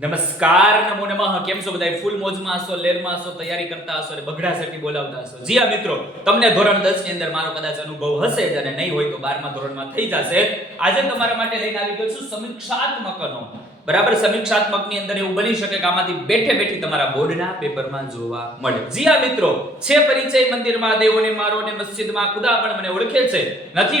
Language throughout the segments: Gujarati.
નમસ્કાર, નમો નમઃ. કેમ છો બધા ફૂલ મોજમાં હશો, લેરમાં હશો, તૈયારી કરતા હશો અને બગડા સટી બોલાવતા હશો. જી હા, મિત્રો. તમને ધોરણ 10 ની અંદર મારો કદાચ અનુભવ હશે જ અને નહીં હોય તો 12મા ધોરણમાં થઈ જશે. આજે તમારા માટે લઈને આવી ગયો છું સમીક્ષાત્મકનો બરાબર? સમીક્ષાત્મકની અંદર એવું બની શકે કે આમાંથી બેઠે બેઠી તમારા બોર્ડના પેપરમાં જોવા મળે. જી હા, મિત્રો. છે પરિચય મંદિરમાં દેવોને મારો ને મસ્જિદમાં ખુદા પણ મને ઓળખે છે. નથી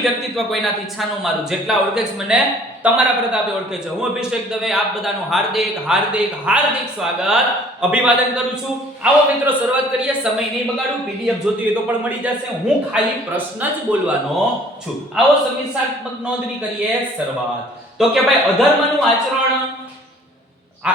વ્યક્તિત્વ કોઈનાથી છાનું મારું. જેટલા ઓળખે છે મને તમારા પ્રતાપે ઓળખે છે. હું અભિષેક દવે, આપ બધાનું હાર્દિક હાર્દિક હાર્દિક સ્વાગત. અભિવાદન કરું છું. આવો મિત્રો, શરૂઆત કરીએ. સમય નહીં બગાડું. પીડીએફ જોતી હોય તો પણ મળી જશે. હું ખાલી પ્રશ્ન જ બોલવાનો છું. આવો સમીક્ષાત્મક નોંધણી કરીએ શરૂઆત. તો કે ભાઈ, અધર્મનું આચરણ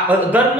અધર્મ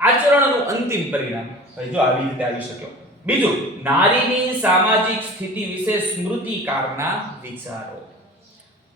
આચરણનું અંતિમ પરિણામ. ભાઈ, જો આવી રીતે આવી શક્યો. બીજું, નારીની સામાજિક સ્થિતિ વિશે સ્મૃતિકારના વિચારો.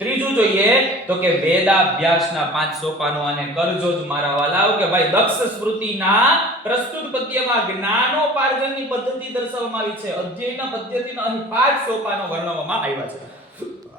ત્રીજું જોઈએ તો કે વેદાભ્યાસના પાંચ સોપાનો અને કરજો જ મારા વાલાઓ કે ભાઈ દક્ષ સ્મૃતિના પ્રસ્તુત પદ્યમાં જ્ઞાનોપાર્જનની પદ્ધતિ દર્શાવવામાં આવી છે. અધ્યયના પદ્ધતિના અહીં પાંચ સોપાનો વર્ણવવામાં આવ્યા છે.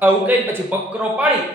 આવું કઈ પછી પકરો પાડી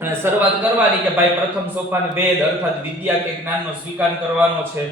અને શરૂઆત કરવાની કે ભાઈ પ્રથમ સોપાન વેદ અર્થાત વિદ્યા કે જ્ઞાનનો સ્વીકાર કરવાનો છે.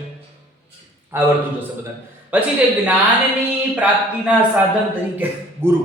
આવડતું જશે બધાને. પછી તે જ્ઞાનની પ્રાપ્તિના સાધન તરીકે ગુરુ.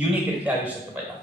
યુનિક રીતે આવી શકે પહેલા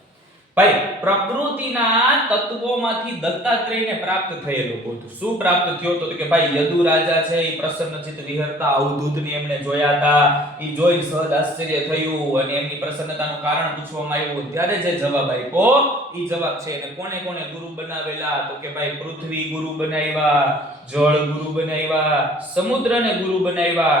ભાઈ, પ્રકૃતિના તત્વોમાંથી દત્તાત્રેયને પ્રાપ્ત થયેલો હતું શું પ્રાપ્ત થયો તો કે ભાઈ, યદુ રાજા છે એ પ્રસન્નચિત વિહરતા, અવધૂતને એમણે જોયા હતા એ જોઈ સહજ આશ્ચર્ય થયું અને એમની પ્રસન્નતાનું કારણ પૂછવામાં આવ્યું. ત્યારે જે જવાબ આપ્યો એ જવાબ છે અને કોને કોને ગુરુ બનાવેલા? તો કે ભાઈ, પૃથ્વી ગુરુ બનાવ્યા, જળ ગુરુ બનાવ્યા, સમુદ્રને ગુરુ બનાવ્યા,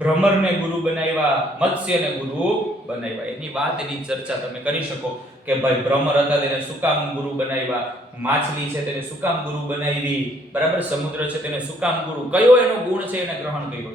ભ્રમરને ગુરુ બનાવ્યા, મત્સ્યને ગુરુ બનાવ્યા. એની વાત એની ચર્ચા તમે કરી શકો કે ભાઈ ભ્રમર હતા તેને શું કામ ગુરુ બનાવ્યા, માછલી છે તેને શું કામ ગુરુ બનાવી, બરાબર? સમુદ્ર છે તેને શું કામ ગુરુ. કયો એનો ગુણ છે એને ગ્રહણ કર્યો?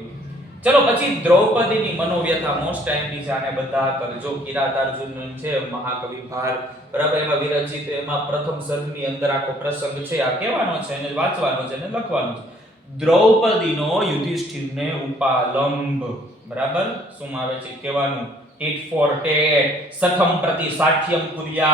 ચલો, પછી દ્રૌપદીની મનોવ્યથા મોસ્ટ ટાઈમની છે આને બધા કરજો કિરાત અર્જુન છે, મહાકવિ ભાર, બરાબર? એમાં વિરચિત, એમાં પ્રથમ સર્ગની અંદર આખો પ્રસંગ છે. આ કહેવાનો છે અને વાંચવાનો છે અને લખવાનો છે. દ્રૌપદીનો યુધિષ્ઠિરને ઉપાલંબ. બરાબર? શું આવે છે કહેવાનું? ટીટ ફોર ટેટ સખમ પ્રતિ સાઠ્યમ કુર્યા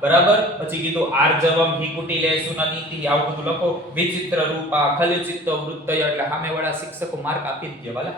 બરાબર? પછી કીધું આર્જવમ હિ કુટિલે સુનનીતિ આવું બધું લખો. વિચિત્ર રૂપા ખલચિત્ત વૃત્તય. એટલે સામેવાળા શિક્ષકો માર્ક આપી જ દે વાલા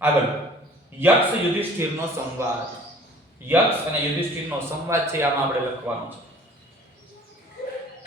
આગળ. યક્ષ યુધિષ્ઠિરનો સંવાદ. યક્ષ અને યુધિષ્ઠિરનો સંવાદ છે, આમાં આપણે લખવાનો છે.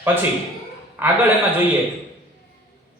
પછી, આગળ એમાં જોઈએ.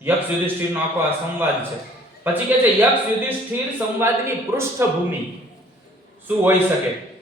યક્ષ યુધિષ્ઠિરનો આખો આ સંવાદ છે. પછી કે છે, યક્ષ યુધિષ્ઠિર સંવાદની પૃષ્ઠભૂમિ. શું હોઈ શકે?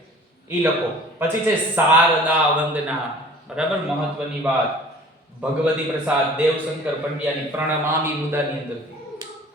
એ લખો. પછી છે શારદા વંદના બરાબર? મહત્વની વાત. ભગવતી પ્રસાદ, દેવશંકર પંડ્યાની પ્રણમામી મુદ્દાની અંદર.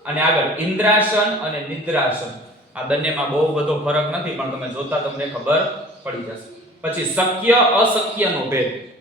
અને આગળ, ઇન્દ્રાસન અને નિદ્રાસન. આ બંનેમાં બહુ બધો ફરક નથી, પણ તમે જોતા તમને ખબર પડી જશે. પછી શક્ય, અશક્યનો ભેદ.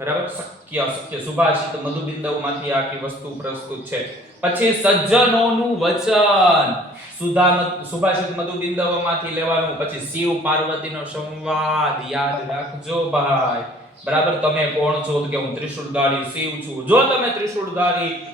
બરાબર? શક્ય, અશક્ય. સુભાષિત મધુબિંદુમાંથી આખી વસ્તુ પ્રસ્તુત છે. પછી સજ્જનોનું વચન. સુધા સુભાષિત મધુબિંદુમાંથી લેવાનું. પછી શિવ પાર્વતીનો સંવાદ. યાદ રાખજો ભાઈ. બરાબર? તમે કોણ છો? કે હું ત્રિશુળધારી શિવ છું. જો તમે ત્રિશુળધારી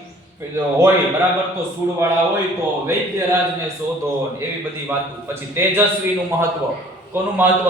હોય, બરાબર? તો સૂળવાળા હોય, તો વૈદ્યરાજને શોધો એવી બધી વાતો. પછી તેજસ્વીનું મહત્વ. કોનું મહત્વ?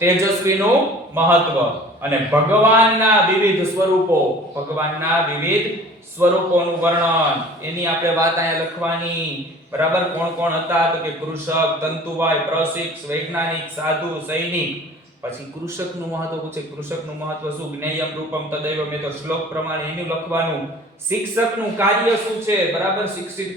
તેજસ્વીનું મહત્વ. અને ભગવાનના વિવિધ સ્વરૂપો, ભગવાનના વિવિધ સ્વરૂપોનું વર્ણન. એની આપણે વાત અહીંયા લખવાની. બરાબર? કોણ કોણ હતા? તો કે કૃષક તંતુવાય પ્રશિક્ષ, વૈજ્ઞાનિક, સાધુ, સૈનિક. પછી કૃષકનું મહત્વ પૂછે. કૃષકનું મહત્વ શું? જ્ઞેયમ રૂપમ તદૈવ મેં તો શ્લોક પ્રમાણે એનું લખવાનું. શિક્ષકનું કાર્ય શું છે? બરાબર? શિક્ષિત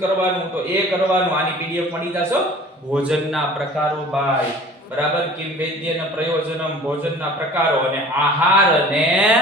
કરવાનું. તો એ કરવાનું. આની પીડીએફ મળી જશો. ભોજનના પ્રકારો ભાઈ બરાબર? કિમ વૈદ્યના પ્રયોજનમ, ભોજનના પ્રકારો અને આહાર અને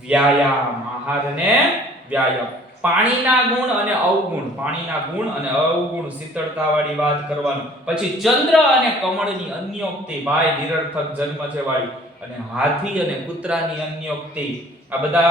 વ્યાયામ આહાર અને વ્યાયામ. પાણીના ગુણ અને અવગુણ, પાણીના ગુણ અને અવગુણ શીતળતા વાળી વાત કરવાનું. પછી ચંદ્ર અને કમળની અન્યોક્તિ ભાઈ નિરર્થક જન્મ છે વાળી. અને હાથી અને કૂતરાની અન્યોક્તિ આ બધા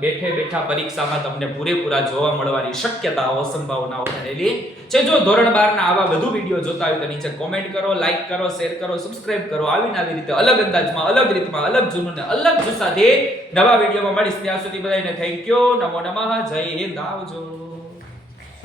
બેઠે બેઠા પરીક્ષામાં તમને પૂરેપૂરા જોવા મળવાની શક્યતાઓ અસંભાવનાઓ રહેલી છે. જો ધોરણ 12 ના આવા વધુ વીડિયો જોતા હોય તો નીચે કોમેન્ટ કરો લાઈક કરો શેર કરો સબસ્ક્રાઇબ કરો. આવીને આવી રીતે અલગ અંદાજમાં, અલગ રીતમાં, અલગ જૂનું ને અલગ જુસ્સાથી નવા વિડીયોમાં મળીશ. ત્યાં સુધી બધાને થેન્ક યુ નમો નમઃ. જય હિન્દ. આવજો.